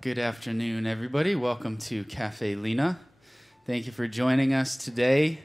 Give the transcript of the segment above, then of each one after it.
Good afternoon, everybody. Welcome to Caffe Lena. Thank you for joining us today.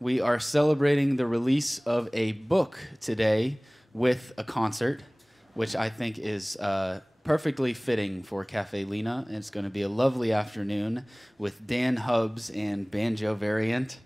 We are celebrating the release of a book today with a concert, which I think is uh, perfectly fitting for Caffe Lena. It's going to be a lovely afternoon with Dan Hubbs and Banjo Variant.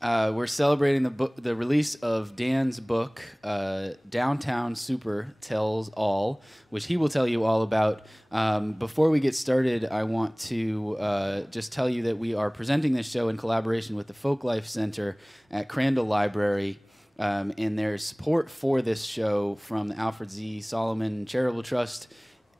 Uh, we're celebrating the book, the release of Dan's book, uh, Downtown Super Tells All, which he will tell you all about. Um, before we get started, I want to uh, just tell you that we are presenting this show in collaboration with the Folklife Center at Crandall Library. Um, and there's support for this show from the Alfred Z. Solomon Charitable Trust,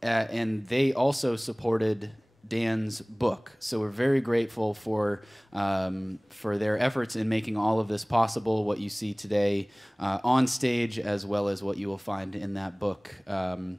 uh, and they also supported Dan's book. So we're very grateful for um, for their efforts in making all of this possible. What you see today uh, on stage, as well as what you will find in that book. Um,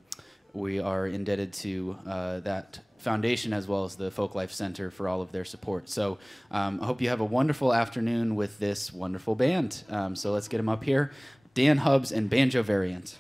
we are indebted to uh, that foundation as well as the Folklife Center for all of their support. So um, I hope you have a wonderful afternoon with this wonderful band. Um, so let's get them up here. Dan Hubbs and Banjo Variant.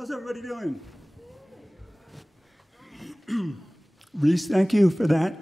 How's everybody doing? Reese, thank you for that.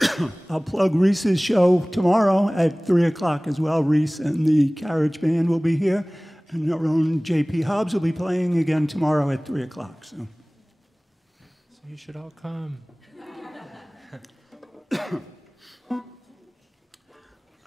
I'll plug Reese's show tomorrow at 3 o'clock as well. Reese and the Carriage Band will be here, and our own JP Hubbs will be playing again tomorrow at 3 o'clock. So. So you should all come.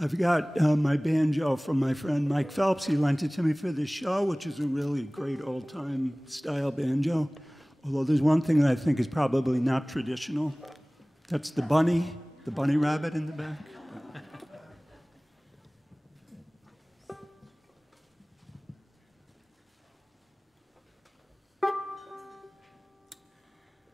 I've got uh, my banjo from my friend Mike Phelps. He lent it to me for this show, which is a really great old time style banjo. Although there's one thing that I think is probably not traditional. That's the bunny, the bunny rabbit in the back.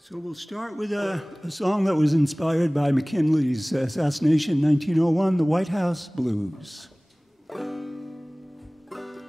So we'll start with a, a, song that was inspired by McKinley's assassination in 1901, the White House Blues.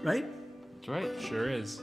Right? That's right, sure is.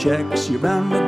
Checks. You're bound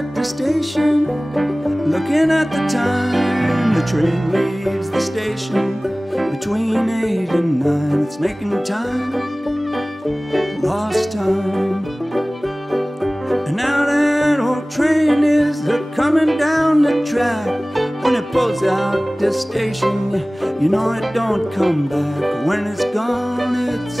track. When it pulls out the station, you know it don't come back. When it's gone, it's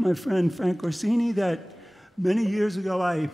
my friend Frank Orsini that many years ago I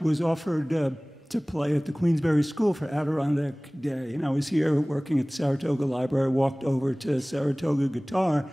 was offered uh, to play at the Queensbury School for Adirondack Day. And I was here working at Saratoga Library. Walked over to Saratoga Guitar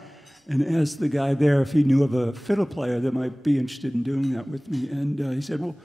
and asked the guy there if he knew of a fiddle player that might be interested in doing that with me. And uh, he said, well,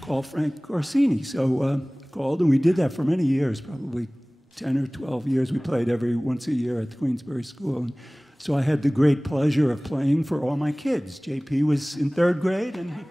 call Frank Orsini. So uh, called, and we did that for many years, probably 10 or 12 years. We played every once a year at the Queensbury School. And so I had the great pleasure of playing for all my kids. JP was in third grade, and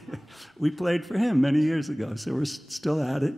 we played for him many years ago, so we're still at it.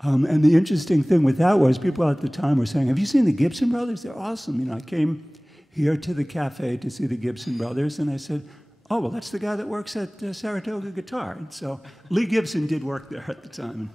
Um, and the interesting thing with that was people at the time were saying, Have you seen the Gibson brothers? They're awesome. You know, I came here to the cafe to see the Gibson brothers, and I said, Oh, well, that's the guy that works at uh, Saratoga Guitar. And so Leigh Gibson did work there at the time. And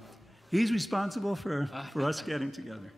he's responsible for, for us getting together.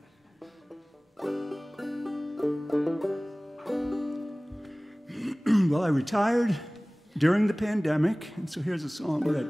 well, I retired during the pandemic, and so here's a song that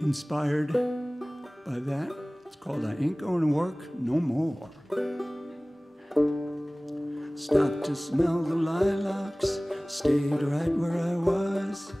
inspired by that. It's called I Ain't Going to Work No More. Stopped to smell the lilacs, stayed right where I was.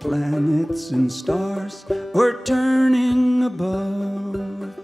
Planets and stars were turning above.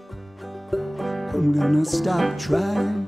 I'm gonna stop trying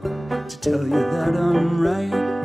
to tell you that I'm right.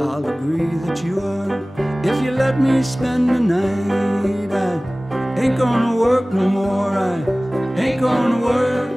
I'll agree that you are if you let me spend the night. I ain't gonna work no more. I ain't gonna work.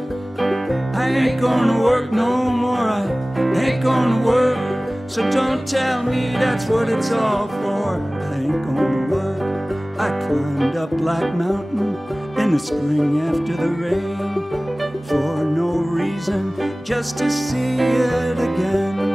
I ain't gonna work no more. I ain't gonna work. So don't tell me that's what it's all for. I ain't gonna work. I climbed up Black Mountain in the spring after the rain for no reason, just to see it again.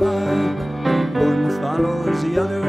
Fly. One follows the other,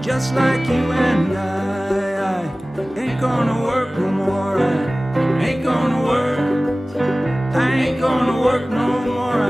just like you and I. I ain't gonna work no more. I ain't gonna work. I ain't gonna work no more.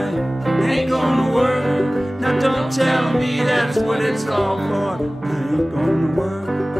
I ain't gonna work. Now don't tell me that's what it's all for. I ain't gonna work.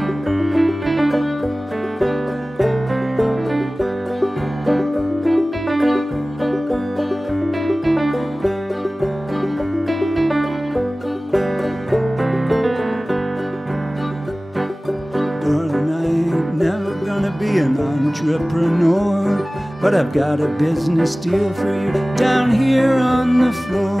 I've got a business deal for you down here on the floor.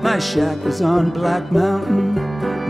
My shack is on Black Mountain,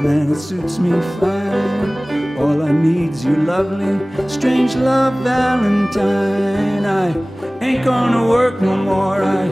man, it suits me fine. All I need's your lovely, strange love Valentine. I ain't gonna work no more, I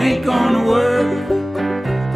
ain't gonna work.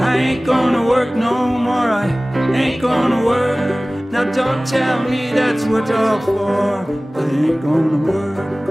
I ain't gonna work no more, I ain't gonna work. Now don't tell me that's what all for. I ain't gonna work.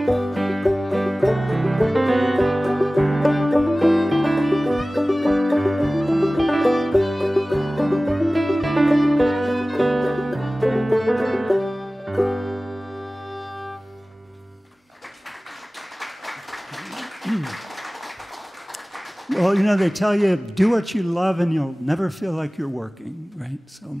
They tell you do what you love and you'll never feel like you're working, right? So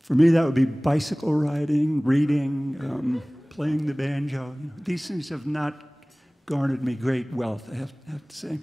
for me, that would be bicycle riding, reading, um, playing the banjo. You know, these things have not garnered me great wealth, I have, have to say.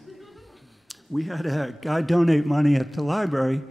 We had a guy donate money at the library,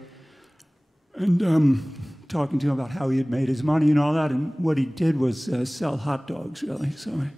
and um, talking to him about how he had made his money and all that, and what he did was uh, sell hot dogs, really. So I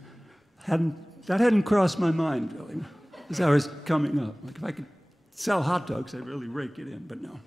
hadn't, that hadn't crossed my mind, really, as I was coming up. Like, if I could sell hot dogs, I'd really rake it in, but no.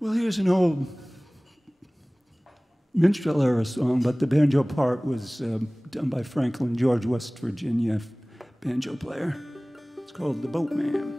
Well, here's an old minstrel era song, but the banjo part was um, done by Franklin George, West Virginia banjo player. It's called The Boatman.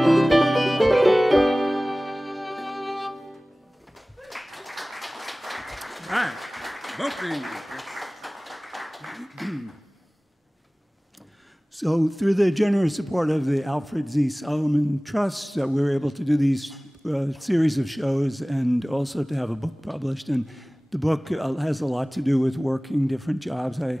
Through the generous support of the Alfred Z. Solomon Trust, that we were able to do these uh, series of shows and also to have a book published. And the book uh, has a lot to do with working different jobs. I,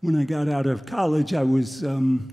when I got out of college, I was um,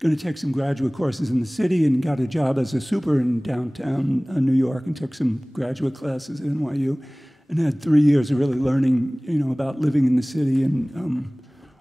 going to take some graduate courses in the city and got a job as a super in downtown uh, New York and took some graduate classes at NYU and had three years of really learning, you know, about living in the city and um,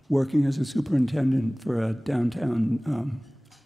working as a superintendent for a downtown um,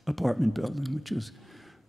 apartment building, which was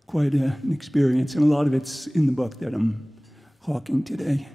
quite a, an experience. And a lot of it's in the book that I'm hawking today.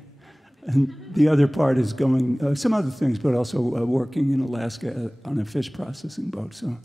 And the other part is going, uh, some other things, but also uh, working in Alaska uh, on a fish processing boat. So,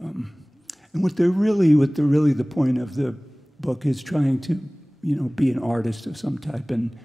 um, and what they're really, what they're really the point of the book is trying to, you know, be an artist of some type, and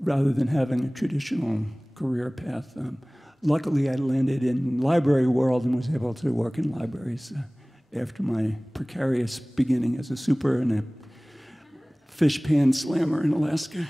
rather than having a traditional career path. Um, luckily, I landed in library world and was able to work in libraries uh, after my precarious beginning as a super and a fish pan slammer in Alaska.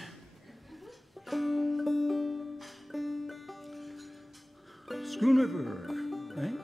Spoon River, right?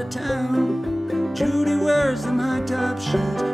To town. Judy wears them high top shoes.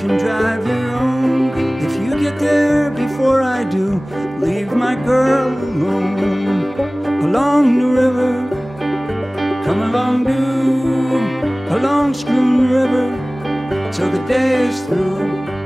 Can drive your own. If you get there before I do, leave my girl alone. Along the river, come along, do, along Spoon River, till the day is through.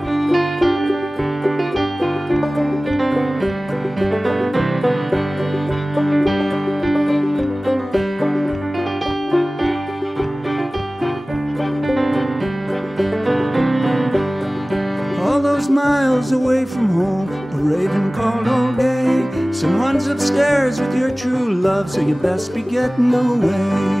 Love, so you best be getting away.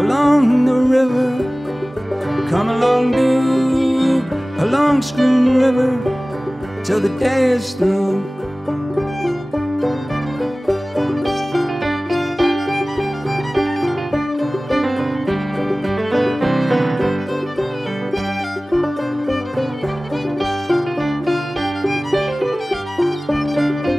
Along the river, come along, do, along Spoon River, till the day is through.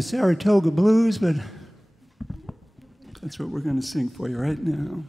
The Saratoga Blues, but that's what we're going to sing for you right now.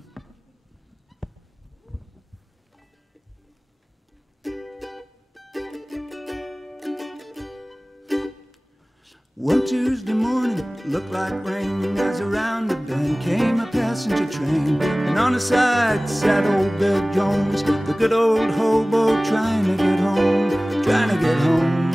One Tuesday morning, looked like rain as around the bend came a passenger train. And on the side sat old Bill Jones, the good old hobo trying to get home, trying to get home,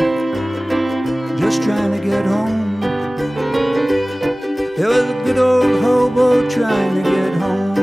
just trying to get home. Good old hobo trying to get home.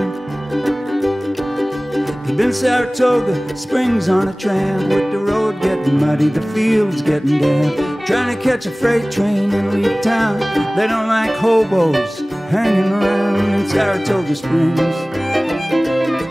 He'd been Saratoga, Springs on a tram, with the road getting muddy, the fields getting damp. Trying to catch a freight train and leave town. They don't like hobos hanging around in Saratoga Springs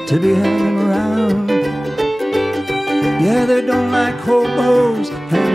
to be hanging around. Yeah, they don't like hobos hanging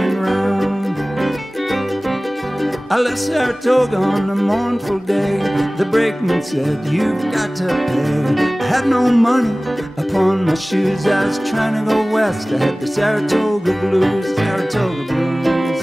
I left Saratoga on a mournful day. The brakeman said, You've got to pay. I had no money upon my shoes. I was trying to go west. I had the Saratoga blues, Saratoga blues,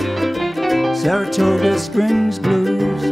Saratoga Springs blues.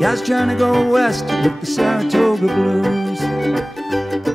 Yeah, I was trying to go west with the Saratoga blues.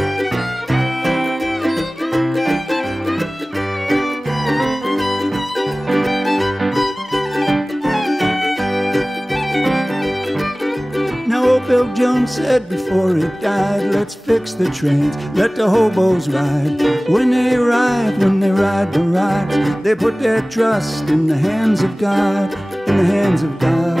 The trains, let the hobos ride. When they ride, when they ride the ride, they put their trust in the hands of God, in the hands of God,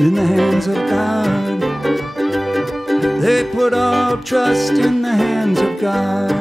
in the hands of God. They put all trust in the hands of God.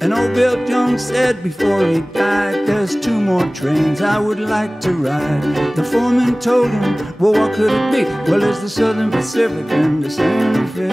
And old Bill Jones said before he died, there's two more trains I would like to ride. The foreman told him, well, what could it be? Well, it's the Southern Pacific and the Santa Fe,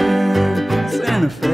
Santa Fe,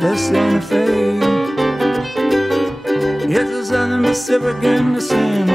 the Santa Fe. It's the Southern Pacific and the Santa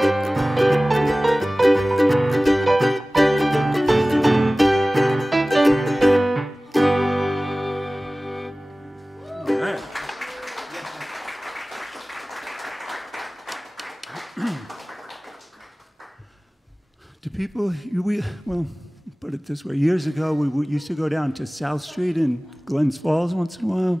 it this way years ago, we w- used to go down to South Street in Glens Falls once in a while.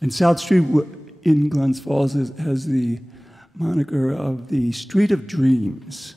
And South Street in Glens Falls is, has the moniker of the Street of Dreams.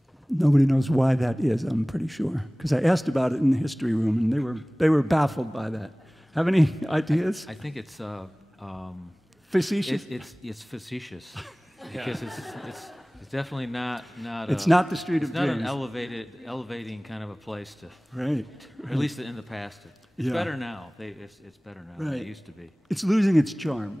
Nobody knows why that is, I'm pretty sure. Because I asked about it in the history room and they were, they were baffled by that. Have any ideas? I think it's, uh, um, Facetious? it- it's, it's facetious, because it's, it's, it's definitely not, not. It's a- not the Street It's of not an elevated, elevating kind of a place to, Right. at least in the past. It's Yeah. better now. They, it's, it's better now than Right. it used to be. It's losing its charm.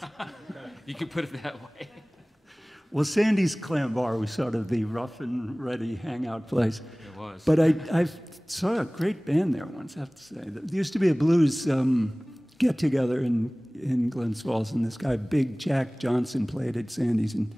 You could put it that way. Well, Sandy's Clam Bar was sort of the rough and ready hangout place. It was. But I, I saw a great band there once, I have to say. There used to be a blues um, get together in, in Glens Falls, and this guy, Big Jack Johnson, played at Sandy's, and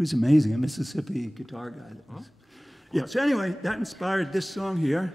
was amazing, a Mississippi guitar guy. That was. Yeah, so anyway, that inspired this song here.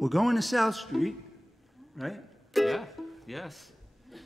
We're going to South Street, right? Yeah, yes.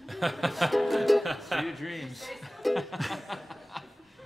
See your dreams.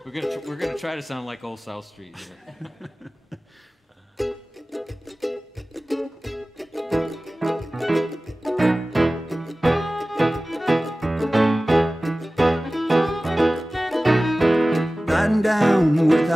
We're gonna, we're gonna try to sound like Old South Street here.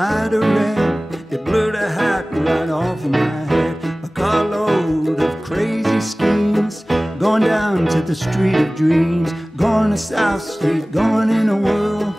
with Ida Red, it blew the hat right off of my head. A carload of crazy schemes, going down to the street of dreams, going to South Street, going in a whirl.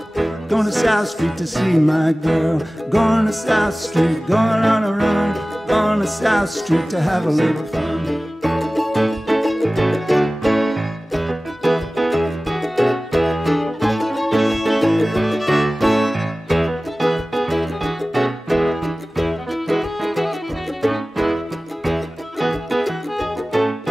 Going to South Street to see my girl. Going to South Street, going on a run. Going to South Street to have a little fun.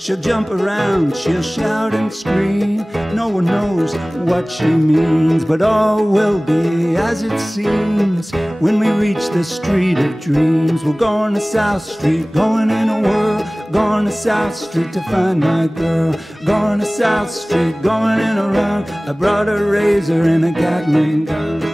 She'll jump around, she'll shout and scream. No one knows what she means, but all will be as it seems when we reach the street of dreams. We're going to South Street, going in a whirl. Going to South Street to find my girl. Going to South Street, going in a run. I brought a razor and a Gatling gun.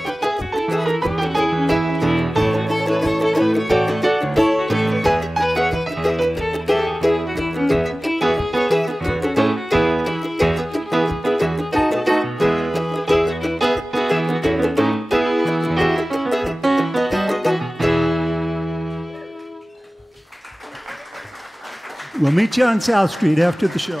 Meet you on South Street after the show.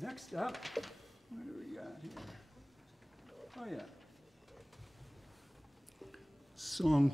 Next up, what do we got here? Oh, yeah. Song,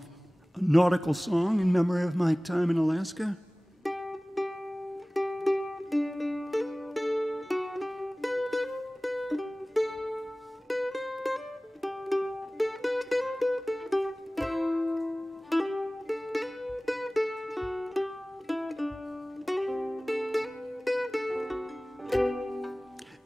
a nautical song in memory of my time in Alaska.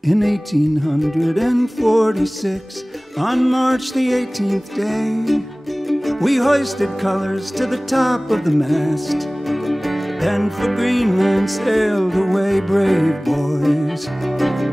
In 1846, on March the 18th day, we hoisted colors to the top of the mast. And for Greenland sailed away, brave boys.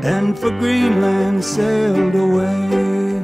and for Greenland sailed away.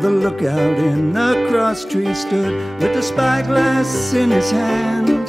The lookout in the cross tree stood with the spyglass in his hand.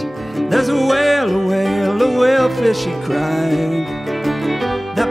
There's a whale, a whale, a whalefish, he cried.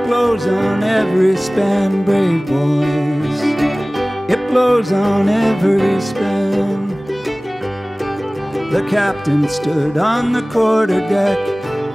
Blows on every span, brave boys. It blows on every span. The captain stood on the quarter deck.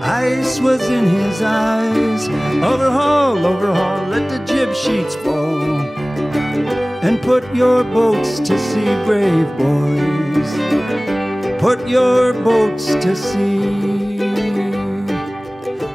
Ice was in his eyes. Overhaul, overhaul, let the jib sheets fall. And put your boats to sea, brave boys. Put your boats to sea.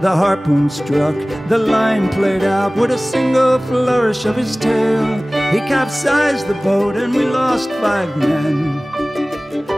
The harpoon struck, the line played out with a single flourish of his tail. He capsized the boat and we lost five men.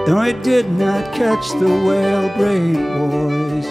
And we did not catch the whale, brave boys.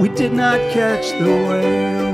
We did not catch the whale.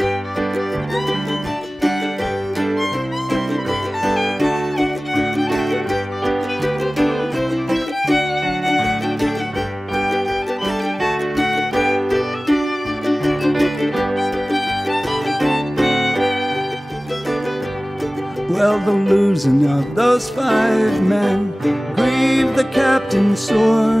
Those five men grieved the captain sore,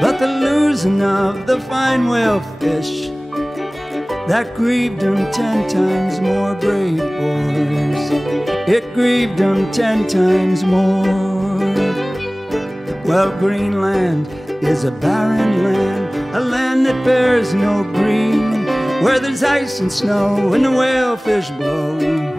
but the losing of the fine whale fish that grieved him ten times more, brave boys. It grieved him ten times more. Well, Greenland is a barren land, a land that bears no green, where there's ice and snow and the whalefish blow.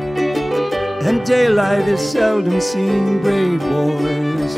And daylight is seldom seen, brave boys.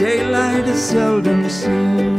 Daylight is seldom seen.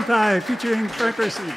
Featuring Frank Orsini.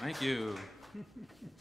Thank you.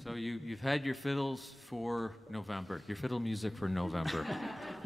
So you, you've had your fiddles for November, your fiddle music for November.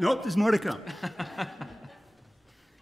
Nope, there's more to come.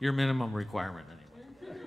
your minimum requirement, anyway.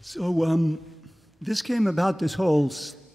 So um, this came about this whole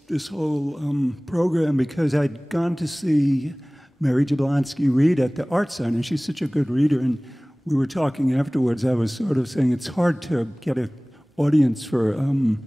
this whole um, program because I'd gone to see Mary Jablonski read at the Art Center, and she's such a good reader. And we were talking afterwards. I was sort of saying it's hard to get an audience for um,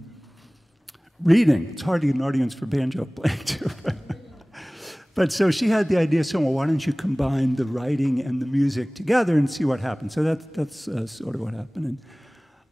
reading. It's hard to get an audience for banjo playing too. but so she had the idea. So well, why don't you combine the writing and the music together and see what happens? So that's that's uh, sort of what happened. And,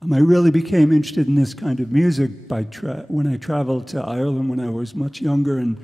um, I really became interested in this kind of music by when I traveled to Ireland when I was much younger and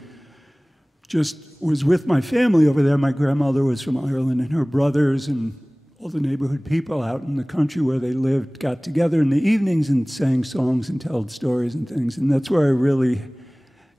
just was with my family over there. My grandmother was from Ireland, and her brothers and all the neighborhood people out in the country where they lived got together in the evenings and sang songs and told stories and things. And that's where I really,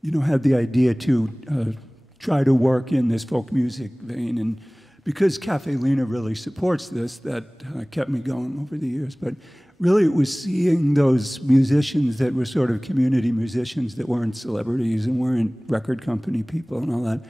you know, had the idea to uh, try to work in this folk music vein. And because Caffe Lena really supports this, that uh, kept me going over the years. But really it was seeing those musicians that were sort of community musicians that weren't celebrities and weren't record company people and all that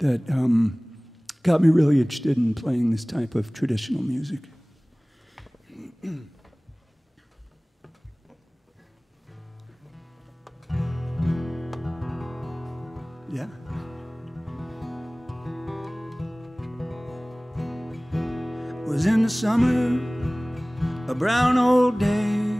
that um, got me really interested in playing this type of traditional music. yeah. Was in the summer a brown old day.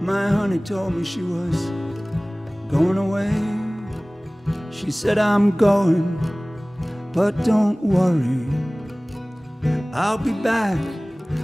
My honey told me she was going away. She said, I'm going, but don't worry. I'll be back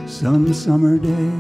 some summer day.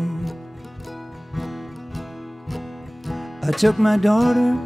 I took my daughter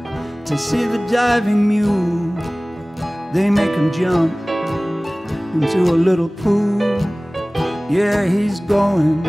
to see the diving mule. They make him jump into a little pool. Yeah, he's going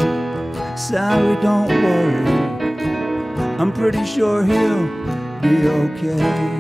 Sally, don't worry. I'm pretty sure he'll be okay.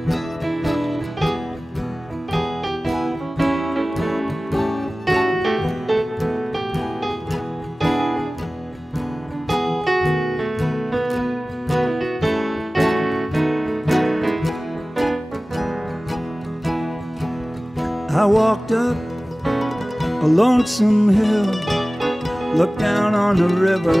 Lonesome hill, Look down on the river,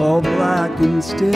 all black and still.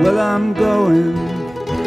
Well, I'm going,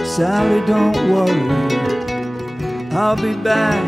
Sally, don't worry. I'll be back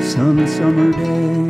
some summer day.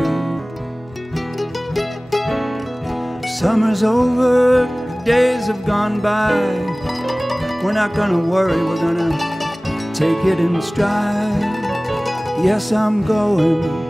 Summer's over, days have gone by. We're not gonna worry, we're gonna take it in stride. Yes, I'm going.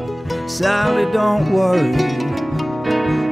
Sally, don't worry.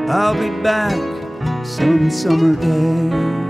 I'll be back some summer day.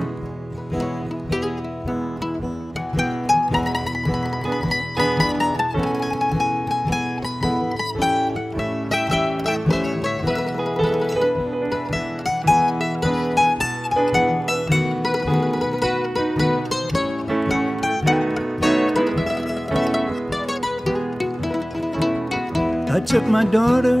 Daughter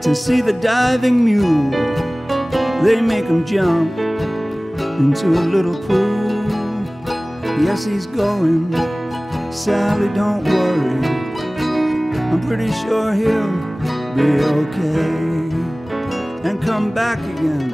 to see the diving mule. They make him jump into a little pool. Yes, he's going. Sally, don't worry. I'm pretty sure he'll be okay. And come back again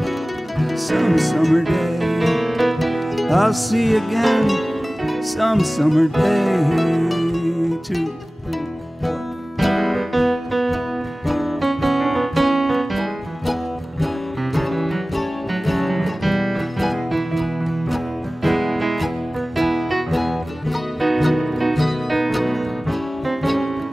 some summer day. I'll see you again some summer day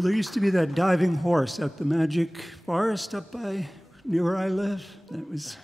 Well, there used to be that diving horse at the Magic Forest up by near where I live. That was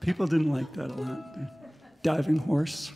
people didn't like that a lot. The diving horse.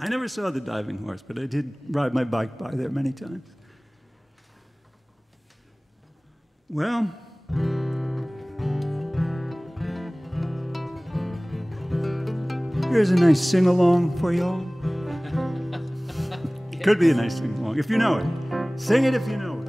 I never saw the diving horse, but I did ride my bike by there many times. Well, here's a nice sing along for y'all. Could be a nice sing along if you know it. Sing it if you know it.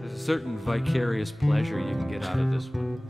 There's a certain vicarious pleasure you can get out of this one.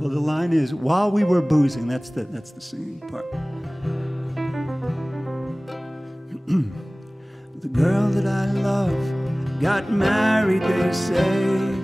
Well, the line is while we were boozing. That's the that's the singing part. the girl that I love got married, they say.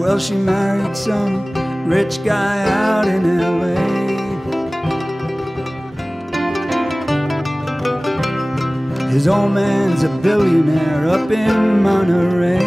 Well, she married some rich guy out in LA. His old man's a billionaire up in Monterey.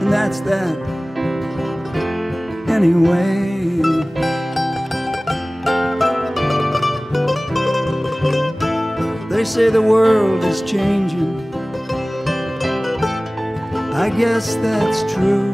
And that's that anyway. They say the world is changing. I guess that's true.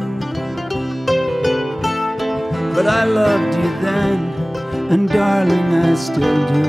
But I loved you then, and darling, I still do.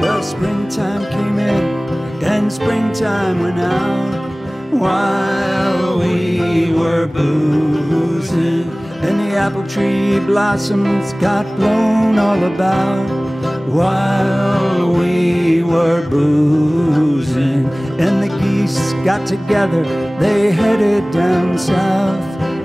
Well, springtime came in, and springtime went out while we were boozing. And the apple tree blossoms got blown all about while we were boozing. And the geese got together, they headed down south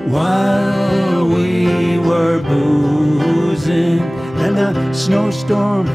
while we were boozing. And a snowstorm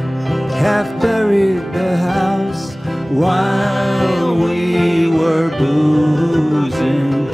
half buried the house while we were boozing.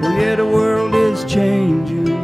Well, yeah, the world is changing.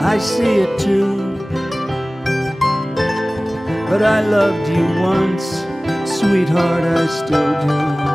I see it too. But I loved you once, sweetheart, I still do.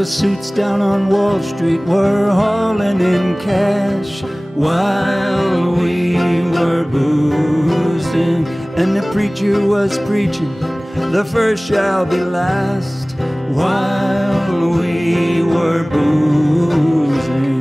The suits down on Wall Street were hauling in cash while we were boozing. And the preacher was preaching, the first shall be last while we were boozing.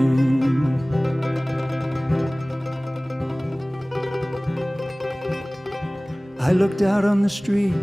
I looked out on the street.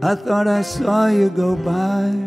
I thought I saw you go by.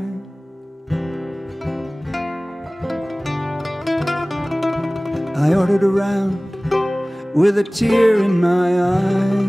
I ordered around with a tear in my eye.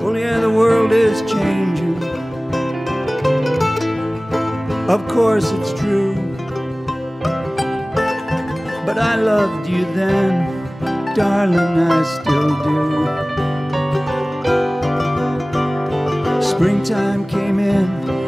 Well, yeah, the world is changing. Of course, it's true. But I loved you then, darling, I still do. Springtime came in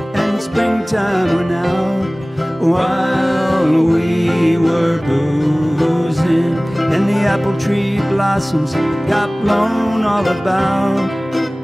springtime went out while we were boozing. And the apple tree blossoms got blown all about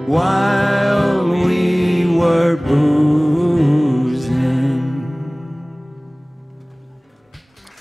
while we were boozing.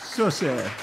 So sad.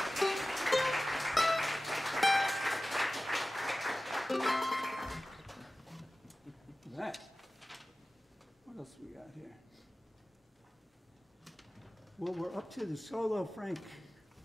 Up to the solo Frank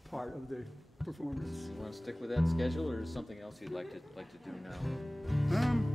part of the performance. You want to stick with that schedule, or is something else you'd like to like to do now? Um,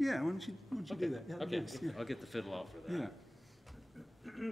yeah, why don't you, why don't you do that? Yeah, Okay, thanks, yeah. I'll get the fiddle out for that. Yeah.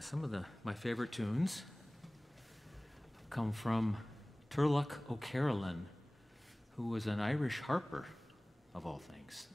some of the my favorite tunes come from Turlough O'Carolan, who was an Irish harper, of all things.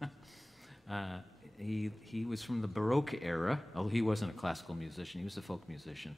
uh, he, he was from the Baroque era, although he wasn't a classical musician, he was a folk musician.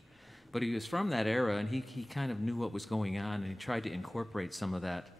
But he was from that era, and he, he kind of knew what was going on, and he tried to incorporate some of that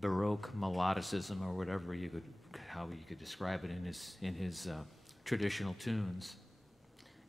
Baroque melodicism, or whatever you could, how you could describe it, in his, in his uh, traditional tunes.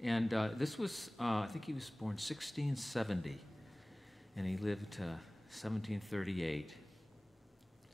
And uh, this was, uh, I think he was born 1670, and he lived to 1738.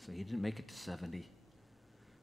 So he didn't make it to 70.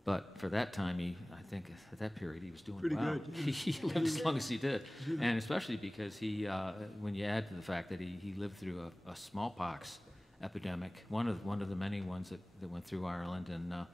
But for that time, he, I think at that period, he was doing Pretty well. good, yeah. he lived as long as he did. And especially because he, uh, when you add to the fact that he, he lived through a, a smallpox epidemic, one of, one of the many ones that, that went through Ireland. And uh,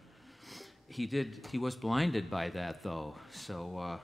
he did, he was blinded by that though. So,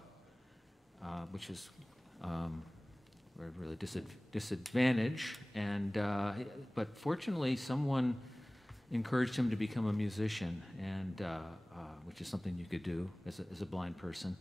uh, which is um, a really disadv- disadvantage. And, uh, but fortunately, someone encouraged him to become a musician, and uh, uh, which is something you could do as a, as a blind person.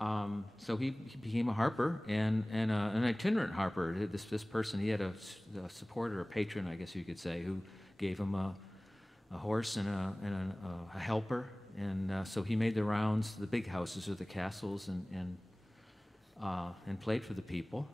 Um, so he, he became a harper and, and uh, an itinerant harper. This, this person, he had a supporter, a patron, I guess you could say, who gave him a, a horse and a, and a, a helper. And uh, so he made the rounds, the big houses or the castles, and, and, uh, and played for the people.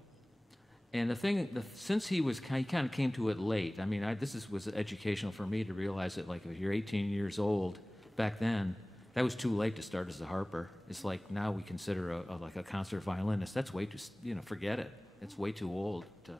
And the thing, the, since he was, he kind of came to it late. I mean, I, this is, was educational for me to realize that, like, if you're 18 years old, back then, that was too late to start as a harper. It's like now we consider a, a like a concert violinist. That's way too, you know, forget it. It's way too old to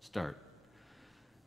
start.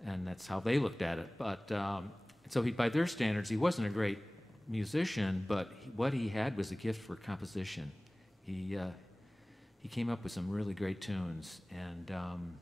And that's how they looked at it. But um, so he, by their standards, he wasn't a great musician, but he, what he had was a gift for composition. He uh, he came up with some really great tunes, and um,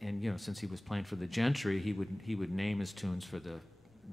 and you know, since he was playing for the gentry, he would he would name his tunes for the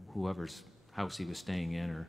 whoever's house he was staying in or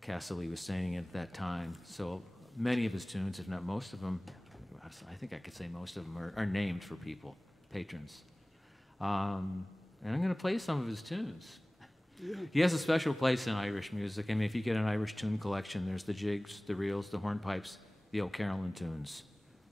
castle he was staying in at that time. So many of his tunes, if not most of them, I think I could say most of them are, are named for people, patrons. Um, and I'm going to play some of his tunes. He has a special place in Irish music. I mean, if you get an Irish tune collection, there's the jigs, the reels, the hornpipes, the O'Carolan tunes,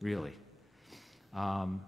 really. Um,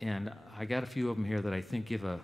and I got a few of them here that I think give a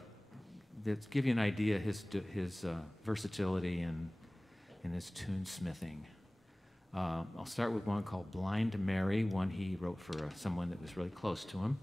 that give you an idea his his uh, versatility and and his tunesmithing. Uh, I'll start with one called "Blind Mary," one he wrote for uh, someone that was really close to him.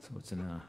So it's an uh,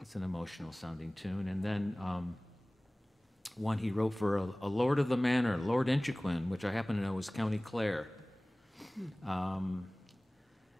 it's an emotional sounding tune, and then. Um, one he wrote for a, a Lord of the Manor, Lord Inchiquin, which I happen to know is County Clare. Um,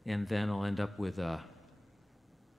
and then I'll end up with a,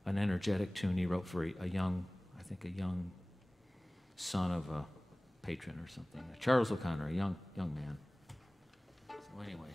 an energetic tune he wrote for a, a young, I think a young son of a patron or something. Charles O'Connor, a young, young man. So anyway.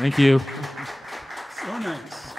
Thank you. So nice.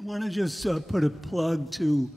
I want to just uh, put a plug to,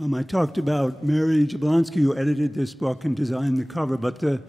um, I talked about Mary Jablonski, who edited this book and designed the cover, but the,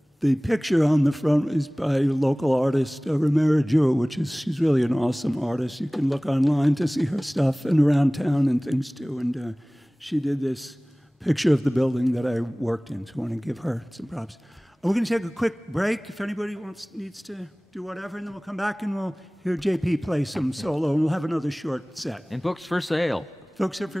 the picture on the front is by local artist, uh, Romero Jewett, which is, she's really an awesome artist. You can look online to see her stuff and around town and things too. And uh, she did this picture of the building that I worked in, so I want to give her some props. We're going to take a quick break if anybody wants needs to do whatever, and then we'll come back and we'll hear JP play some solo, and we'll have another short set. And books for sale. Folks are for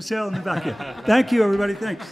sale in the back here. Thank you, everybody. Thanks.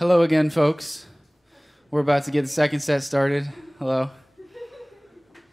Hello again, folks. We're about to get the second set started. Hello.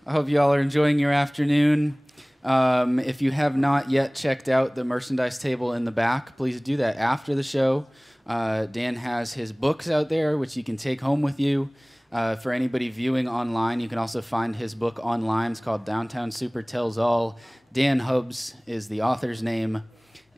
I hope you all are enjoying your afternoon. Um, if you have not yet checked out the merchandise table in the back, please do that after the show. Uh, Dan has his books out there, which you can take home with you. Uh, for anybody viewing online, you can also find his book online. It's called Downtown Super Tells All. Dan Hubbs is the author's name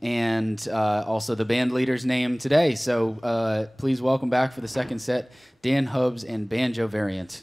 and uh, also the band leader's name today. So uh, please welcome back for the second set Dan Hubbs and Banjo Variant.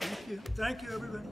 Thank you. Thank you, everybody.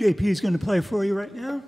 JP is going to play for you right now.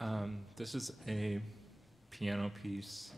Um, this is a piano piece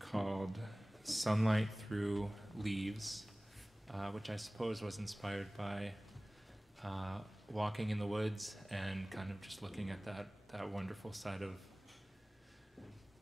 called Sunlight Through Leaves, uh, which I suppose was inspired by uh, walking in the woods and kind of just looking at that, that wonderful side of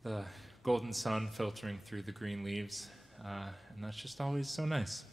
the golden sun filtering through the green leaves. Uh, and that's just always so nice.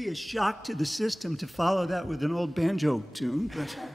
Be a shock to the system to follow that with an old banjo tune, but.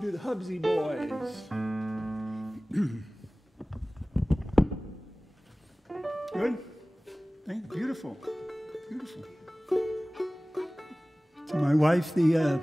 Do the Hubsy Boys. Wife, the uh,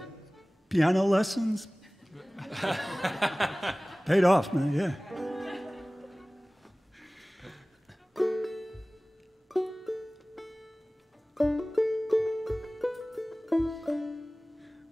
piano lessons paid off, man, yeah.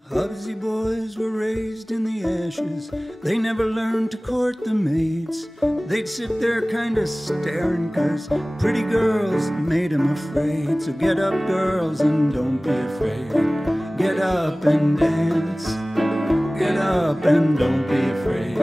Hubsy boys were raised in the ashes. They never learned to court the maids. They'd sit there kinda staring, cause pretty girls made 'em afraid. So get up, girls, and don't be afraid. Get up and dance. Get up and don't be afraid.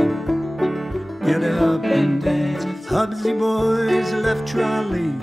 Get up and dance. Hubsy boys left Tralee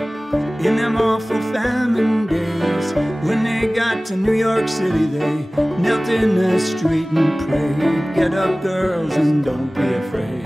in them awful famine days. When they got to New York City, they knelt in the street and prayed. Get up, girls, and don't be afraid.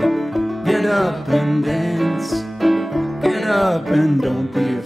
Get up and dance. Get up and don't be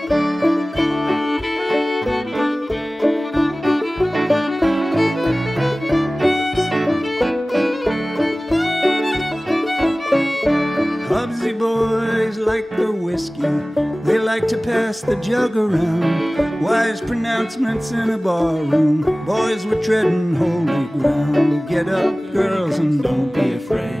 jug around. Wise pronouncements in a barroom. Boys were treading holy ground. Get up, girls, and don't be afraid.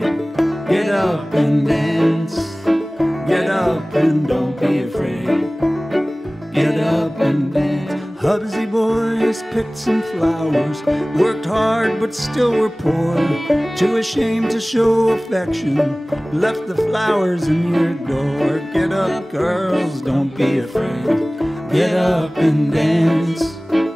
Get up and dance. Get up and don't be afraid. Get up and dance. Hubsy boys picked some flowers, worked hard but still were poor. Too ashamed to show affection, left the flowers in your door.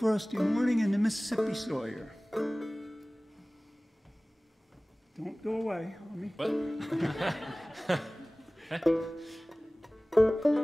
Frosty Morning and the Mississippi Sawyer. Don't go away, homie.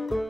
Well,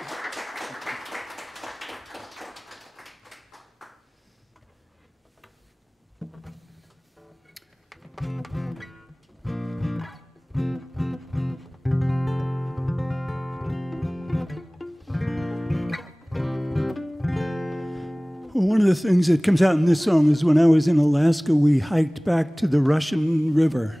one of the things that comes out in this song is when I was in Alaska, we hiked back to the Russian River.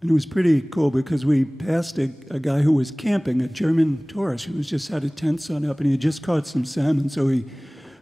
And it was pretty cool because we passed a, a guy who was camping, a German tourist who was just had a tent set up and he had just caught some salmon. So he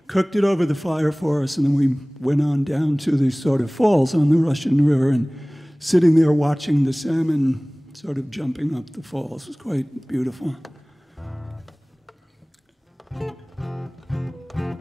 cooked it over the fire for us, and then we went on down to these sort of falls on the Russian River and sitting there watching the salmon sort of jumping up the falls. Was quite beautiful.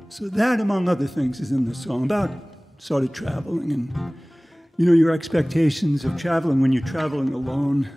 So that, among other things, is in the song about sort of traveling and you know your expectations of traveling when you're traveling alone.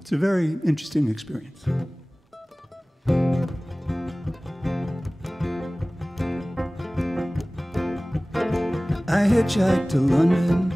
It's a very interesting experience. I hitchhiked to London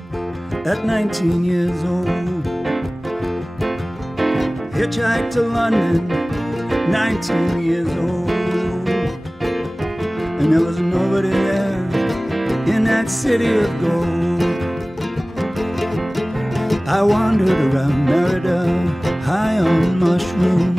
at 19 years old. Hitchhiked to London, 19 years old. And there was nobody there in that city of gold. I wandered around Merida, high on mushrooms.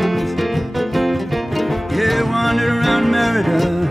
Yeah, wandered around Merida,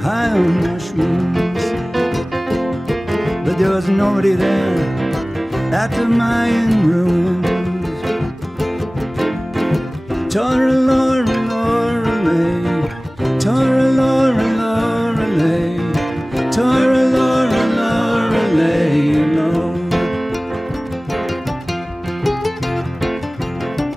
high on mushrooms. But there was nobody there at the Mayan ruins. Tora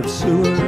of Seward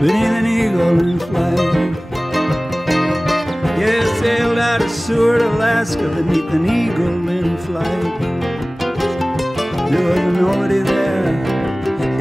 beneath an eagle in flight. Yeah, sailed out of Seward, Alaska beneath an eagle in flight. There was nobody there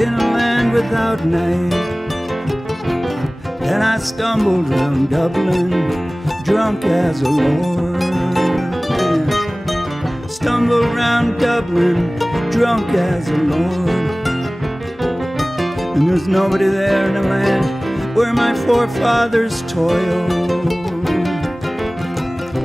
in a land without night. And I stumbled round Dublin, drunk as a lord. Stumbled round Dublin, drunk as a lord. And there's nobody there in a land where my forefathers toiled.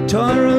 Tora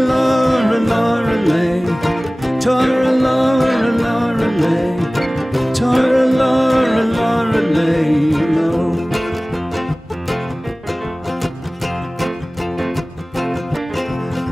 lay low.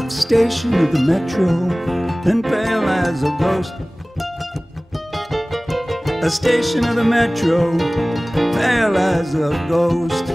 Station of the metro, and pale as a ghost. A station of the metro, pale as a ghost.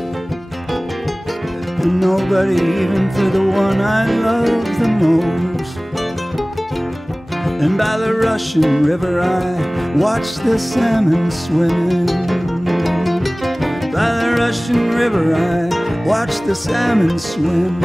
And nobody even for the one I love the most. And by the Russian River I watch the salmon swimming. By the Russian River I watch the salmon swim.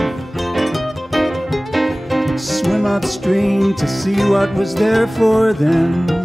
Swim upstream to see what was there for them.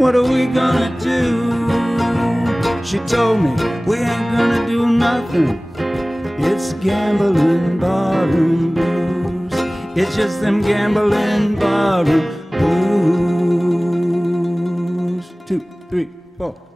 What are we gonna do? She told me we ain't gonna do nothing. It's gambling barroom blues. It's just them gambling barroom blues. Two, three, four.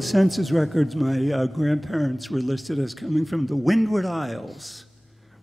Old census records, my uh, grandparents were listed as coming from the Windward Isles,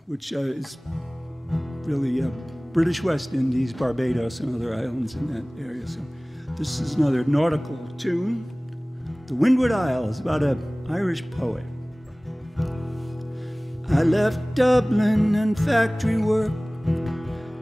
which uh, is really uh, British West Indies, Barbados, and other islands in that area. So this is another nautical tune. The Windward Isles, about an Irish poet. I left Dublin and factory work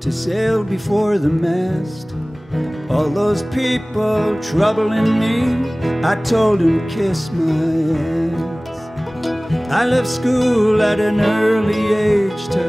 to sail before the mast. All those people troubling me, I told them kiss my ass. I left school at an early age to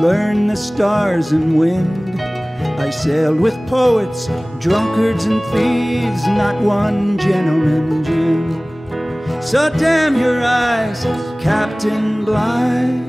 learn the stars and wind. I sailed with poets, drunkards, and thieves, not one gentleman Jim. So damn your eyes, Captain Bligh.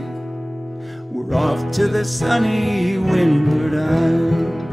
We're off to the sunny Windward Isle.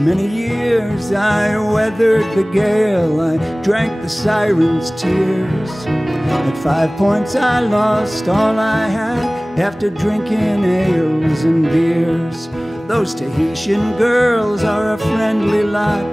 Many years I weathered the gale, I drank the siren's tears. At five points I lost all I had after drinking ales and beers. Those Tahitian girls are a friendly lot,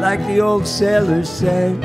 like the old sailor said.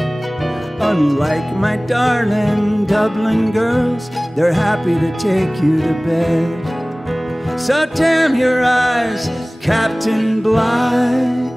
Unlike my darling Dublin girls, they're happy to take you to bed. So damn your eyes, Captain Bligh.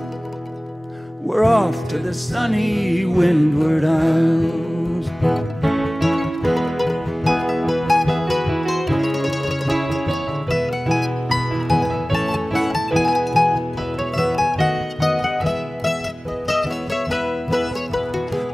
We're off to the sunny Windward Isles.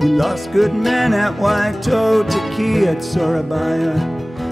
We lost good men at Waitotiki at Surabaya.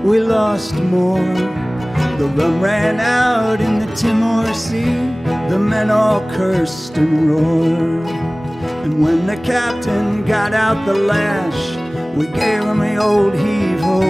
We lost more. The rum ran out in the Timor Sea. The men all cursed and roared. And when the captain got out the lash, we gave him the old heave ho.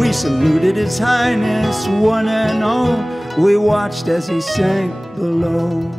We saluted His Highness, one and all. We watched as he sank below.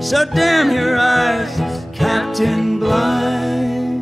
So damn your eyes, Captain Bligh.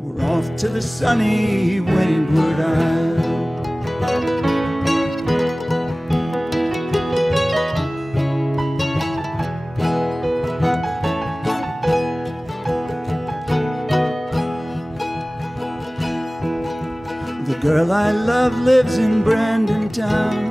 We're off to the sunny Windward Isle. Girl I love lives in Brandon Town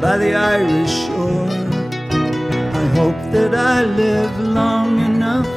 by the Irish shore. I hope that I live long enough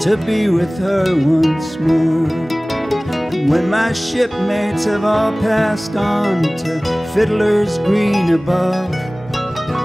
to be with her once more. And when my shipmates have all passed on to Fiddler's Green above,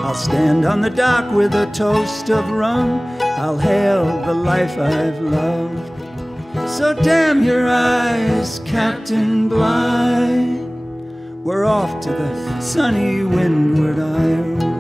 I'll stand on the dock with a toast of rum. I'll hail the life I've loved. So damn your eyes, Captain Bligh. We're off to the sunny Windward Isles.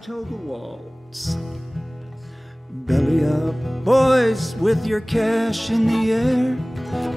Old Saratoga waltz. Belly up, boys, with your cash in the air.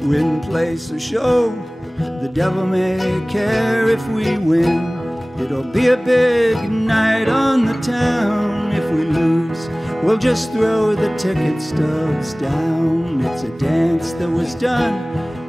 Win, place, or show. The devil may care if we win. It'll be a big night on the town. If we lose, we'll just throw the ticket stubs down. It's a dance that was done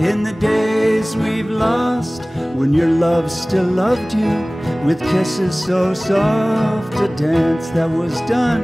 in the days we've lost when your love still loved you with kisses so soft. A dance that was done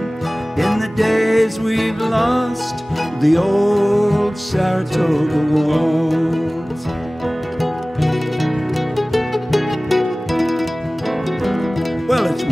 in the days we've lost, the old Saratoga waltz.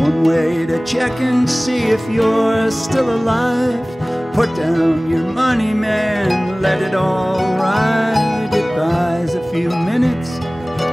One way to check and see if you're still alive. Put down your money, man, let it all ride. It buys a few minutes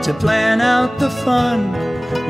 to plan out the fun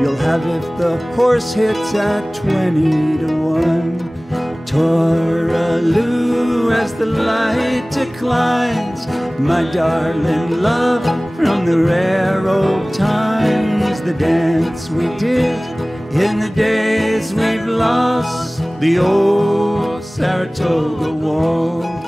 you'll have if the horse hits at 20 to 1. Toraloo as the light declines, my darling love, from the rare old times, the dance we did in the days we've lost, the old Saratoga waltz.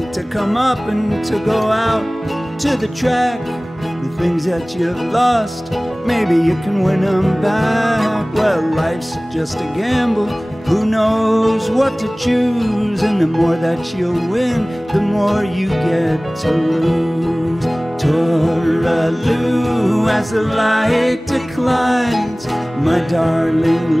Come up and to go out to the track. The things that you've lost, maybe you can win them back. Well, life's just a gamble. Who knows what to choose? And the more that you win, the more you get to lose. Toraloo as the light declines, my darling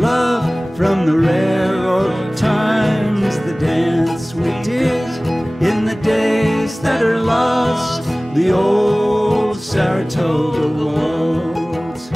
love, from the rare old times, the dance we did in the days that are lost, the old Saratoga waltz.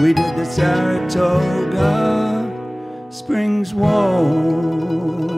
We did the Saratoga Springs waltz.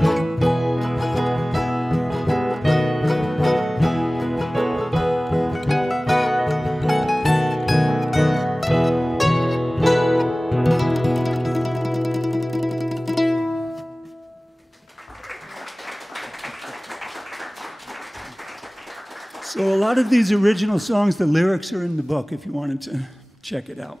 Lot of these original songs, the lyrics are in the book if you wanted to check it out.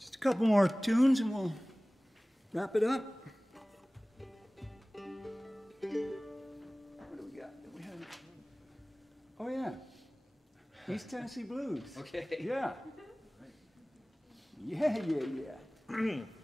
Just a couple more tunes and we'll wrap it up. What do we got? Do we have- Oh yeah, East Tennessee Blues. Okay. Yeah. Yeah, yeah, yeah.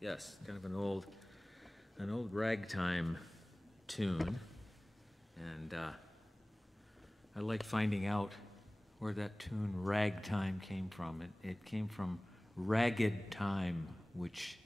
Yes, kind of an old, an old ragtime tune. And uh, I like finding out where that tune ragtime came from. It, it came from ragged time, which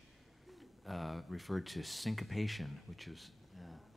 uh, referred to syncopation, which was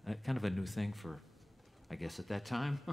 uh, kind of a new thing for I guess at that time,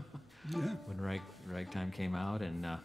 Yeah. when rag, ragtime came out. And uh,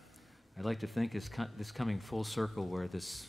I'd like to think is co- this coming full circle where this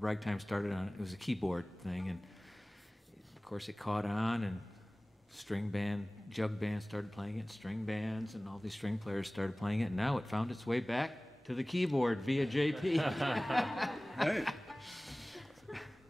ragtime started on, it was a keyboard thing. And of course, it caught on, and string band, jug band started playing it, string bands, and all these string players started playing it. And now it found its way back to the keyboard via JP.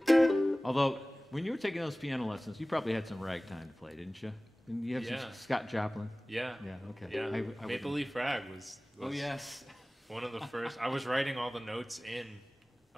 Although, when you were taking those piano lessons, you probably had some ragtime to play, didn't you? Didn't you have Yeah. some Scott Joplin? Yeah. Yeah, okay. Yeah. I w- I Maple Leaf Rag was, Oh, yes. one of the first. I was writing all the notes in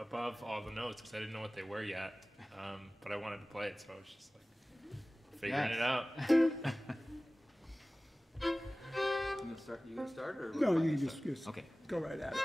above all the notes because I didn't know what they were yet. Um, but I wanted to play it, so I was just like figuring Yes. it out. You gonna start, you gonna start, or? No, you can just, just Okay. go right at it.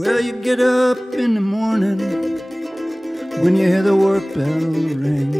Well, you get up in the morning when you hear the work bell ring.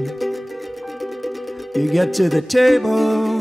You get to the table,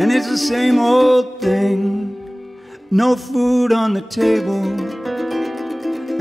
and it's the same old thing. No food on the table,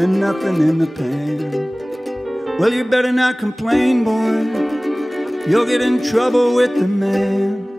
and nothing in the pan. Well, you better not complain, boy. You'll get in trouble with the man.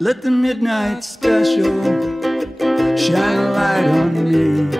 Let the midnight special shine a light on me.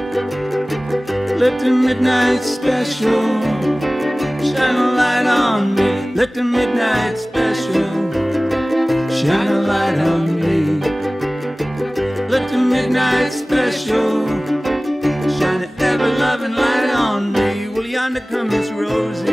Let the midnight special shine a light on me. Let the midnight special shine a light on me. Let the midnight special shine an ever loving light on me. Well, yonder comes Rosie.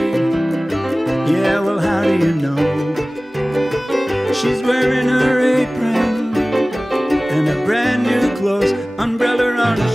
Yeah, well, how do you know? She's wearing her apron and a brand new clothes, umbrella on her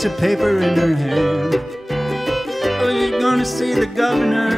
piece of paper in her hand. Oh, you're gonna see the governor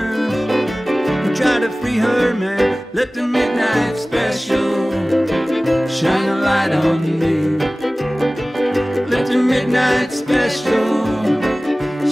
and try to free her, man. Let the midnight special shine a light on me. Let the midnight special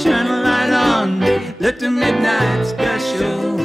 shine a light on me. Let the midnight special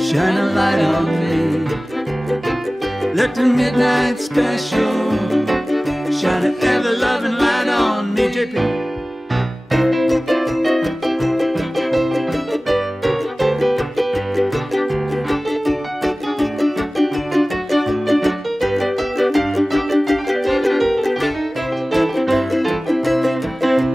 shine a light on me. Let the midnight special on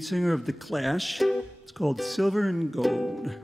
lead singer of The Clash. It's called Silver and Gold.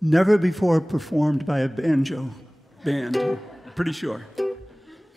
Never before performed by a banjo band, pretty sure.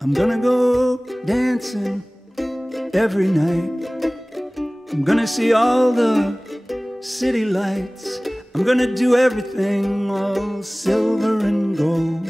I'm gonna go dancing every night. I'm gonna see all the city lights. I'm gonna do everything all silver and gold.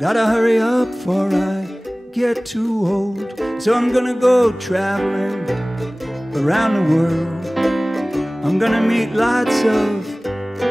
Gotta hurry up for I get too old. So I'm gonna go traveling around the world. I'm gonna meet lots of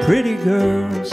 pretty girls.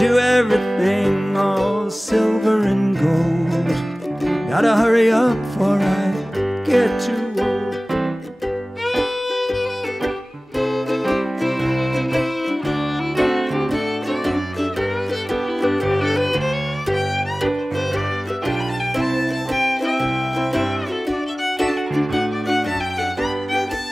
Do everything all silver and gold. Gotta hurry up for I get too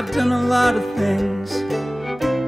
I've done a lot of things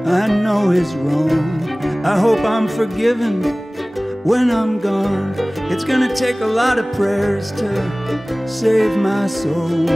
I know is wrong. I hope I'm forgiven when I'm gone. It's gonna take a lot of prayers to save my soul.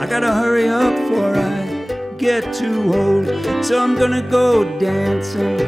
I gotta hurry up before I get too old. So I'm gonna go dancing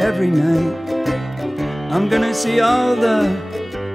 every night. I'm gonna see all the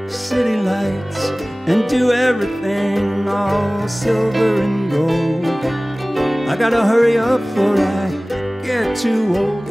city lights and do everything all silver and gold. I gotta hurry up before I get too old.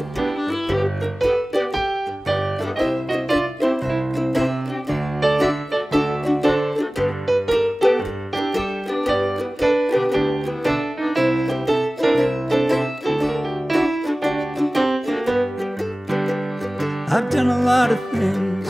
I've done a lot of things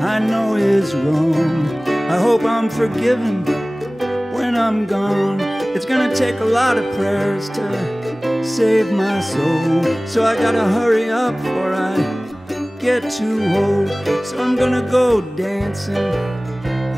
I know is wrong. I hope I'm forgiven lot of prayers to save my soul. So I gotta hurry up before I get too old. So I'm gonna go dancing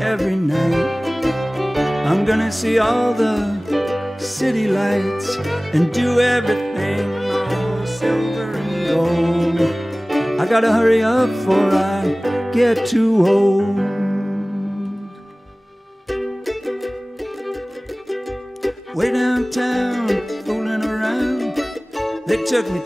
every night. I'm gonna see all the city lights and do everything all silver and gold. I gotta hurry up before I get too old.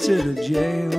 To the jail.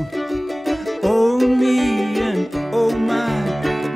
Oh me and oh my,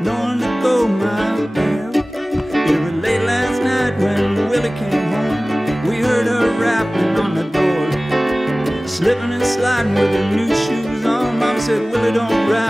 no one to go my bail. It was late last night when Willie came home. We heard her rapping on the door, slipping and sliding with her new shoes on. Mama said, Willie, don't rap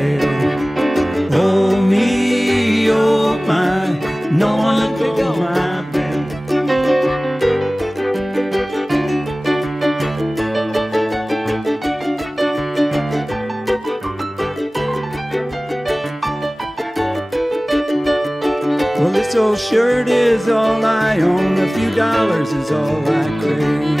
Old shirt is all I own. A few dollars is all I crave.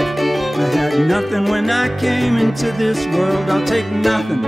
I had nothing when I came into this world. I'll take nothing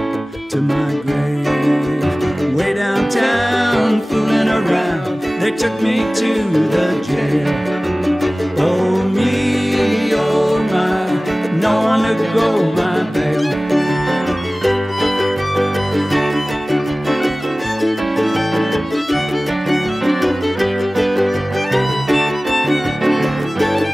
to my grave. Way downtown, fooling around, they took me to the jail. Oh me, oh my, no one to go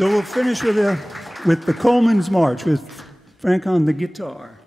So we'll finish with the, with the Coleman's March with Frank on the guitar.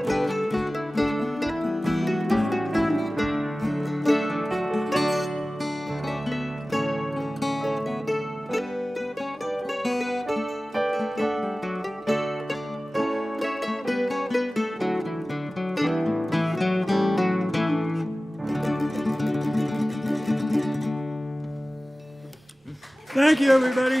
Thank you, everybody.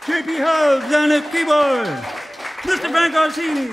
JP Hubbs on the keyboard. Mr. Frank Orsini.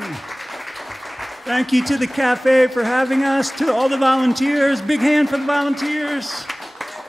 Thank you to the cafe for having us, to all the volunteers. Big hand for the volunteers.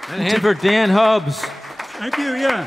And hand for Dan Hubbs. Thank you, yeah.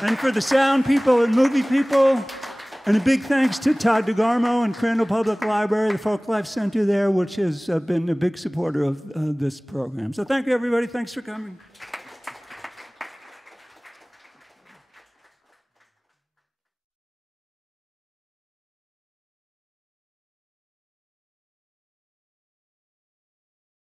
and for the sound people and movie people. And a big thanks to Todd DeGarmo and Crandall Public Library, the Folk Life Center there, which has uh, been a big supporter of uh, this program. So thank you, everybody. Thanks for coming.